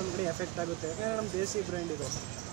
ಒಂದು ಕಡೆ ಎಫೆಕ್ಟ್ ಆಗುತ್ತೆ. ಯಾಕಂದ್ರೆ ನಮ್ಮ ದೇಸಿ ಬ್ರ್ಯಾಂಡ್ ಇದೆ.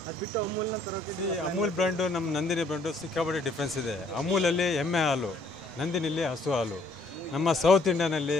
ಅದು ಬಿಟ್ಟು ಅಮೂಲ್ನ ತರೋಕೆ ಅಮೂಲ್ ಬ್ರ್ಯಾಂಡು ನಮ್ಮ ನಂದಿನಿ ಬ್ರ್ಯಾಂಡು ಸಿಕ್ಕಾಪಟ್ಟೆ ಡಿಫ್ರೆನ್ಸ್ ಇದೆ. ಅಮೂಲಲ್ಲಿ ಎಮ್ಮೆ ಹಾಲು ನಂದಿನಲ್ಲಿ ಹಸು ಹಾಲು. ನಮ್ಮ ಸೌತ್ ಇಂಡಿಯಾನಲ್ಲಿ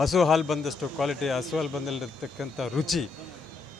ಹಸು ಹಾಲು ಬಂದಷ್ಟು ಕ್ವಾಲಿಟಿ ಹಸು ಹಾಲು ಬಂದಲ್ಲಿರ್ತಕ್ಕಂಥ ರುಚಿ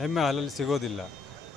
ಎಮ್ಮೆ ಹಾಲಲ್ಲಿ ಸಿಗೋದಿಲ್ಲ.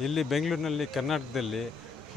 ಇಲ್ಲಿ ಬೆಂಗಳೂರಿನಲ್ಲಿ ಕರ್ನಾಟಕದಲ್ಲಿ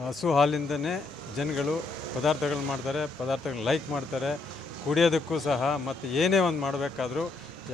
ಹಸು ಹಾಲಿಂದನೇ ಜನಗಳು ಪದಾರ್ಥಗಳು ಮಾಡ್ತಾರೆ ಪದಾರ್ಥಗಳನ್ನ ಲೈಕ್ ಮಾಡ್ತಾರೆ. ಕುಡಿಯೋದಕ್ಕೂ ಸಹ ಮತ್ತು ಏನೇ ಒಂದು ಮಾಡಬೇಕಾದ್ರೂ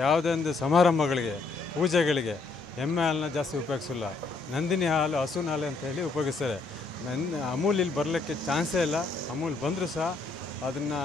ಯಾವುದೇ ಒಂದು ಸಮಾರಂಭಗಳಿಗೆ ಪೂಜೆಗಳಿಗೆ ಎಮ್ಮೆ ಹಾಲನ್ನ ಜಾಸ್ತಿ ಉಪಯೋಗಿಸಲ್ಲ. ನಂದಿನಿ ಹಾಲು, ಹಸುವಿನ ಹಾಲು ಅಂತ ಹೇಳಿ ಉಪಯೋಗಿಸ್ತಾರೆ. ನನ್ನ ಅಮೂಲ್ ಇಲ್ಲಿ ಬರಲಿಕ್ಕೆ ಚಾನ್ಸೇ ಇಲ್ಲ. ಅಮೂಲ್ ಬಂದರೂ ಸಹ ಅದನ್ನು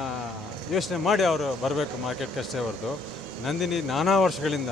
ಯೋಚನೆ ಮಾಡಿ ಅವರು ಬರಬೇಕು ಮಾರ್ಕೆಟ್ಗೆ ಅಷ್ಟೇ ಹೊರತು. ನಂದಿನಿ ನಾನಾ ವರ್ಷಗಳಿಂದ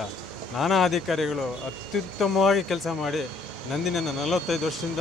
ನಾನಾ ಅಧಿಕಾರಿಗಳು ಅತ್ಯುತ್ತಮವಾಗಿ ಕೆಲಸ ಮಾಡಿ ನಂದಿನಿಯನ್ನು ನಲವತ್ತೈದು ವರ್ಷದಿಂದ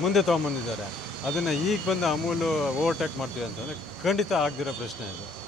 ಮುಂದೆ ತೊಗೊಂಬಂದಿದ್ದಾರೆ. ಅದನ್ನು ಈಗ ಬಂದು ಅಮೂಲು ಓವರ್ಟೇಕ್ ಮಾಡ್ತೀವಿ ಅಂತಂದರೆ ಖಂಡಿತ ಆಗದಿರೋ ಪ್ರಶ್ನೆ ಇದು.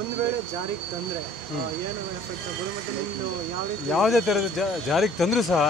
ಒಂದು ವೇಳೆ ಜಾರಿಗೆ ತಂದರೆ ಏನು ಎಫೆಕ್ಟ್ ಯಾವುದೇ ಥರದ ಜಾರಿಗೆ ತಂದರೂ ಸಹ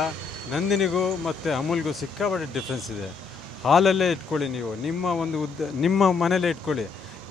ನಂದಿನಿಗೂ ಮತ್ತು ಅಮೂಲ್ಗೂ ಸಿಕ್ಕಾಪಟ್ಟೆ ಡಿಫ್ರೆನ್ಸ್ ಇದೆ. ಹಾಲಲ್ಲೇ ಇಟ್ಕೊಳ್ಳಿ ನೀವು. ನಿಮ್ಮ ಒಂದು ಉದ್ದ, ನಿಮ್ಮ ಮನೇಲೇ ಇಟ್ಕೊಳ್ಳಿ.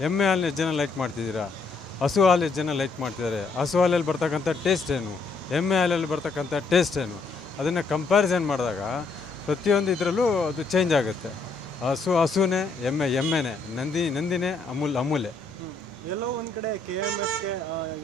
ಎಮ್ಮೆ ಹಾಲನ್ನ ಜನ ಲೈಕ್ ಮಾಡ್ತಿದ್ದೀರಾ? ಹಸು ಹಾಲು ಜನ ಲೈಕ್ ಮಾಡ್ತಿದ್ದಾರೆ. ಹಸು ಹಾಲಲ್ಲಿ ಬರ್ತಕ್ಕಂಥ ಟೇಸ್ಟ್ ಏನು? ಎಮ್ಮೆ ಹಾಲಲ್ಲಿ ಬರ್ತಕ್ಕಂಥ ಟೇಸ್ಟ್ ಏನು? ಅದನ್ನು ಕಂಪ್ಯಾರಿಸನ್ ಮಾಡಿದಾಗ ಪ್ರತಿಯೊಂದು ಇದರಲ್ಲೂ ಅದು ಚೇಂಜ್ ಆಗುತ್ತೆ. ಹಸು ಹಸುನೇ, ಎಮ್ಮೆ, ಎಮ್ಮೆನೇ. ನಂದಿ, ನಂದಿನೇ ಅಮೂಲ್, ಅಮೂಲೆ. ಎಲ್ಲೋ ಒಂದು ಕಡೆ ಕೆ ಎಂ ಎಫ್ಗೆ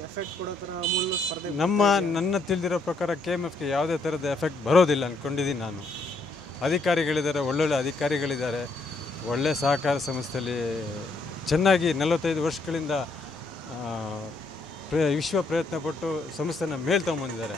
ಎಫೆಕ್ಟ್ ಕೊಡೋ ಥರ ಅಮೂಲ್ ಸ್ಪರ್ಧೆ ನಮ್ಮ ನನ್ನ ತಿಳಿದಿರೋ ಪ್ರಕಾರ ಕೆ ಎಂ ಎಫ್ಗೆ ಯಾವುದೇ ಥರದ ಎಫೆಕ್ಟ್ ಬರೋದಿಲ್ಲ ಅಂದ್ಕೊಂಡಿದ್ದೀನಿ ನಾನು. ಅಧಿಕಾರಿಗಳಿದ್ದಾರೆ ಒಳ್ಳೊಳ್ಳೆ ಅಧಿಕಾರಿಗಳಿದ್ದಾರೆ. ಒಳ್ಳೆ ಸಹಕಾರ ಸಂಸ್ಥೆಯಲ್ಲಿ ಚೆನ್ನಾಗಿ ನಲವತ್ತೈದು ವರ್ಷಗಳಿಂದ ವಿಶ್ವ ಪ್ರಯತ್ನ ಪಟ್ಟು ಸಂಸ್ಥೆನ ಮೇಲೆ ತೊಗೊಂಬಂದಿದ್ದಾರೆ.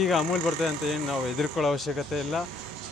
ಈಗ ಅಮೂಲ್ ಬರ್ತದೆ ಅಂತ ಏನು ನಾವು ಎದುರ್ಕೊಳ್ಳೋ ಅವಶ್ಯಕತೆ ಇಲ್ಲ.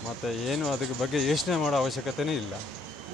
ಮತ್ತು ಏನು ಅದ್ರ ಬಗ್ಗೆ ಯೋಚನೆ ಮಾಡೋ ಅವಶ್ಯಕತೆಯೂ ಇಲ್ಲ.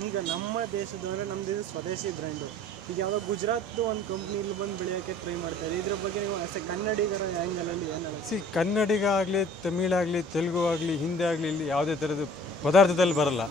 ಈಗ ನಮ್ಮ ದೇಶದವರೇ ನಮ್ಮದು ಸ್ವದೇಶಿ ಬ್ರ್ಯಾಂಡು. ಈಗ ಯಾವುದೋ ಗುಜರಾತ್ದು ಒಂದು ಕಂಪ್ನಿ ಇಲ್ಲಿ ಬಂದು ಬೆಳೆಯೋಕ್ಕೆ ಟ್ರೈ ಮಾಡ್ತಾರೆ ಇದ್ರ ಬಗ್ಗೆ ನೀವು ಕನ್ನಡಿಗರ ಆ್ಯಂಗಲಲ್ಲಿ ಏನು ಸಿ, ಕನ್ನಡಿಗ ಆಗಲಿ ತಮಿಳಾಗಲಿ ತೆಲುಗು ಆಗಲಿ, ಹಿಂದಿ ಆಗಲಿ ಇಲ್ಲಿ ಯಾವುದೇ ಥರದ ಪದಾರ್ಥದಲ್ಲಿ ಬರಲ್ಲ.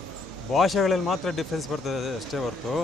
ಭಾಷೆಗಳಲ್ಲಿ ಮಾತ್ರ ಡಿಫ್ರೆನ್ಸ್ ಬರ್ತದೆ ಅಷ್ಟೇ ಹೊರತು.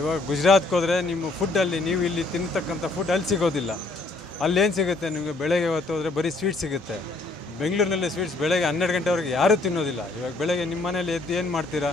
ಇವಾಗ ಗುಜರಾತ್ಗೆ ಹೋದರೆ ನಿಮ್ಮ ಫುಡ್ಡಲ್ಲಿ ನೀವು ಇಲ್ಲಿ ತಿನ್ನತಕ್ಕಂಥ ಫುಡ್ ಅಲ್ಲಿ ಸಿಗೋದಿಲ್ಲ. ಅಲ್ಲೇನು ಸಿಗುತ್ತೆ? ನಿಮಗೆ ಬೆಳಗ್ಗೆ ಹೊತ್ತು ಹೋದರೆ ಬರೀ ಸ್ವೀಟ್ ಸಿಗುತ್ತೆ. ಬೆಂಗಳೂರಿನಲ್ಲಿ ಸ್ವೀಟ್ಸ್ ಬೆಳಗ್ಗೆ ಹನ್ನೆರಡು ಗಂಟೆವರೆಗೆ ಯಾರೂ ತಿನ್ನೋದಿಲ್ಲ. ಇವಾಗ ಬೆಳಗ್ಗೆ ನಿಮ್ಮ ಮನೇಲಿ ಎದ್ದು ಏನು ಮಾಡ್ತೀರಾ?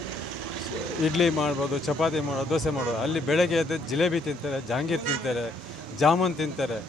ಇಡ್ಲಿ ಮಾಡ್ಬೋದು ಚಪಾತಿ ಮಾಡೋದು ದೋಸೆ ಮಾಡೋದು. ಅಲ್ಲಿ ಬೆಳಗ್ಗೆ ಎದ್ದು ಜಿಲೇಬಿ ತಿಂತಾರೆ ಜಾಂಗೀರ್ ತಿಂತಾರೆ ಜಾಮೂನ್ ತಿಂತಾರೆ.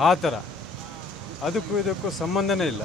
ಆ ಥರ. ಅದಕ್ಕೂ ಇದಕ್ಕೂ ಸಂಬಂಧನೇ ಇಲ್ಲ.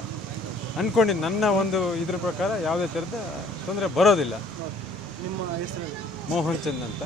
ಅಂದ್ಕೊಂಡು ನನ್ನ ಒಂದು ಇದ್ರ ಪ್ರಕಾರ ಯಾವುದೇ ಥರದ ತೊಂದರೆ ಬರೋದಿಲ್ಲ. ನಿಮ್ಮ ಹೆಸರು? ಮೋಹನ್ ಚಂದ್ ಅಂತ.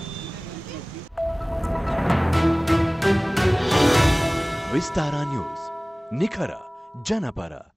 ವಿಸ್ತಾರ ನ್ಯೂಸ್. ನಿಖರ ಜನಪರ.